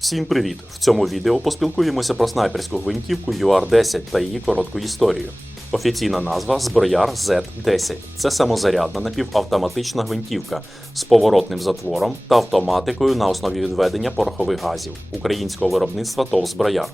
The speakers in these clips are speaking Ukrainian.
Всім привіт! В цьому відео поспілкуємося про снайперську гвинтівку UR-10 та її коротку історію. Офіційна назва Зброяр Z10. Це самозарядна напівавтоматична гвинтівка з поворотним затвором та автоматикою на основі відведення порохових газів українського виробництва ТОВ Зброяр.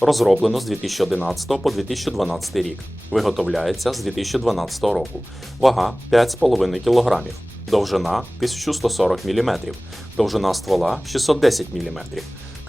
Розроблено з 2011 по 2012 рік. Виготовляється з 2012 року. Вага 5,5 кг. Довжина 1140 мм, довжина ствола 610 мм,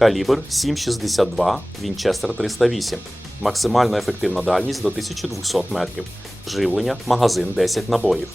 калібр 7,62 Вінчестер 308, максимальна ефективна дальність до 1200 метрів, живлення, магазин 10 набоїв.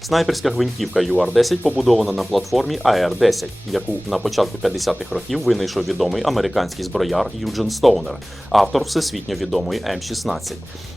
Снайперська гвинтівка UR-10 побудована на платформі AR-10, яку на початку 50-х років винайшов відомий американський зброяр Юджин Стоунер, автор всесвітньо відомої М16.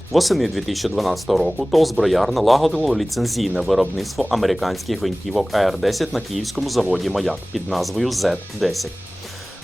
Восени 2012 року ТОВ зброяр налагодило ліцензійне виробництво американських гвинтівок AR-10 на київському заводі Маяк під назвою Z10.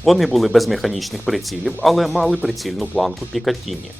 Вони були без механічних прицілів, але мали прицільну планку Пікатіні.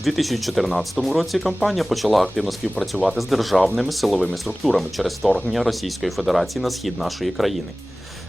У 2014 році компанія почала активно співпрацювати з державними силовими структурами через вторгнення Російської Федерації на схід нашої країни.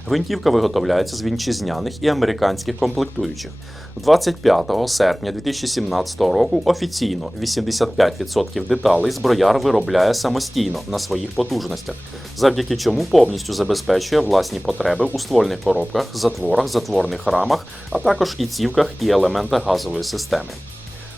Гвинтівка виготовляється з вітчизняних і американських комплектуючих. 25 серпня 2017 року офіційно 85% деталей зброяр виробляє самостійно на своїх потужностях, завдяки чому повністю забезпечує власні потреби у ствольних коробках, затворах, затворних рамах, а також і цівках і елементах газової системи.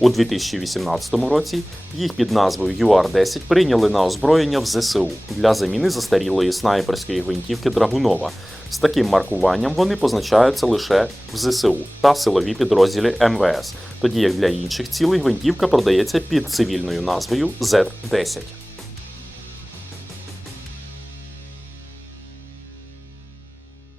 У 2018 році їх під назвою UR-10 прийняли на озброєння в ЗСУ для заміни застарілої снайперської гвинтівки Драгунова. З таким маркуванням вони позначаються лише в ЗСУ та силові підрозділі МВС, тоді як для інших цілей гвинтівка продається під цивільною назвою Z10.